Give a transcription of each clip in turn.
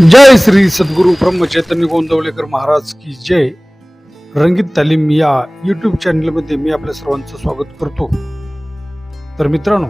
जय श्री सद्गुरु ब्रह्मचैतन्य गोंदवलेकर महाराज की जय. रंगीत तालीम या यूट्यूब चॅनलमध्ये मी आपल्या सर्वांचं स्वागत करतो. तर मित्रांनो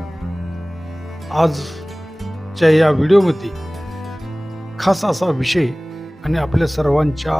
आजच्या या व्हिडिओमध्ये खास असा विषय आणि आपल्या सर्वांच्या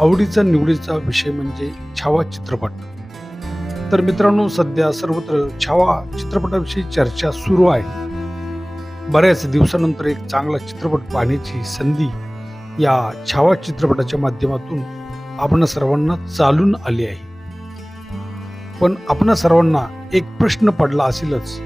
आवडीचा निवडीचा विषय म्हणजे छावा चित्रपट. तर मित्रांनो सध्या सर्वत्र छावा चित्रपटाविषयी चर्चा सुरू आहे. बऱ्याच दिवसानंतर एक चांगला चित्रपट पाहण्याची संधी या छावा चित्रपटाच्या माध्यमातून आपण सर्वांना चालून आली आहे. पण आपण सर्वांना एक प्रश्न पडला असेलच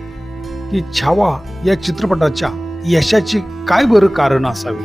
की छावा या चित्रपटाच्या यशाचे काय बरं कारण असावे?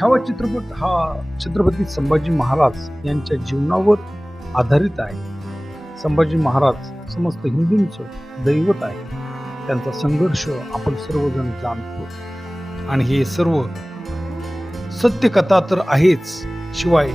छावा चित्रपट हा छत्रपती संभाजी महाराज यांच्या जीवनावर आधारित आहे. संभाजी महाराज समस्त हिंदूंचं दैवत आहे. त्यांचा संघर्ष आपण सर्वजण जाणतो. आणि हे सर्व सत्य कथा तर आहेच. शिवाय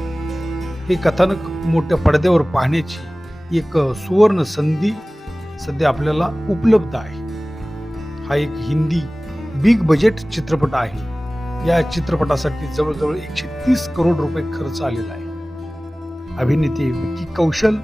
हे कथानक मोठ्या पडद्यावर पाहण्याची एक सुवर्ण संधी सध्या आपल्याला उपलब्ध आहे. हा एक हिंदी बिग बजेट चित्रपट आहे. या चित्रपटासाठी जवळजवळ एकशे तीस करोड रुपये खर्च आलेला आहे. अभिनेते विकी कौशल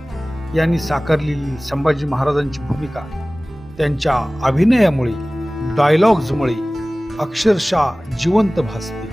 यांनी साकारलेली संभाजी महाराजांची भूमिका त्यांच्या अभिनयामुळे डायलॉग्समुळे अक्षरशः जिवंत भासते.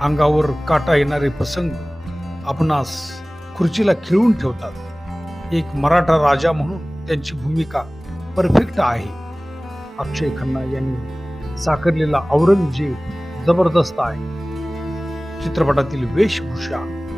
अंगावर काटा येणारे प्रसंग आपणास खुर्चीला खिळून ठेवतात. एक मराठा राजा म्हणून त्यांची भूमिका परफेक्ट आहे. अक्षय खन्ना यांनी साकारलेला औरंगजेब जबरदस्त आहे. चित्रपटातील वेशभूषा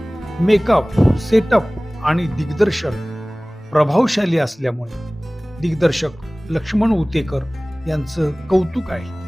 मेकअप सेटअप आणि दिग्दर्शन प्रभावशाली असल्यामुळे दिग्दर्शक लक्ष्मण उतेकर यांचं कौतुक आहे.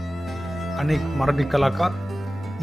अनेक मराठी कलाकार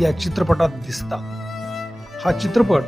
या चित्रपटात दिसतात. हा चित्रपट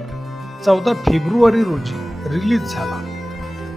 चौदा फेब्रुवारी रोजी रिलीज झाला.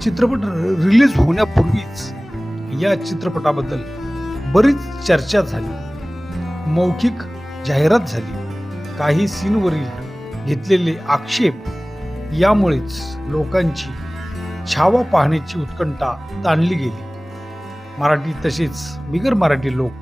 चित्रपट रिलीज होण्यापूर्वीच या चित्रपटाबद्दल बरीच चर्चा झाली. मौखिक जाहिरात झाली. काही सीनवरील घेतलेले आक्षेप यामुळेच लोकांची छावा पाहण्याची उत्कंठा ताणली गेली. मराठी तसेच बिगर मराठी लोक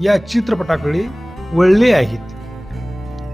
या चित्रपटाकडे वळले आहेत.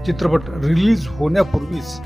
चित्रपट रिलीज होण्यापूर्वीच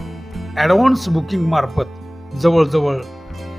ॲडव्हान्स बुकिंग मार्फत जवळजवळ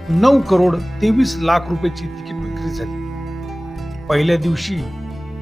नऊ करोड तेवीस लाख रुपयाची तिकीट विक्री झाली. पहिल्या दिवशी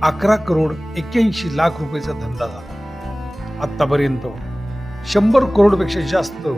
अकरा करोड एक्क्याऐंशी लाख रुपयाचा धंदा झाला. आतापर्यंत शंभर करोडपेक्षा जास्त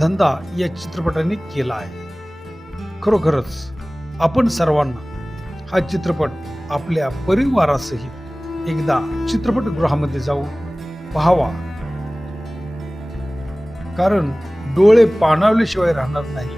धंदा या चित्रपटाने केला आहे. खरोखरच आपण सर्वांना हा चित्रपट आपल्या परिवारासहित एकदा चित्रपटगृहामध्ये जाऊन पाहावा. कारण डोळे पाणावल्याशिवाय राहणार नाही.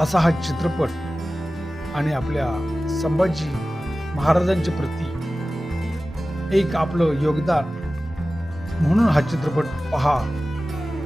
असा हा चित्रपट आणि आपल्या संभाजी महाराजांच्या प्रती एक आपलं योगदान म्हणून हा चित्रपट पहा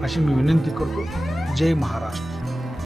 अशी मी विनंती करतो. जय महाराष्ट्र.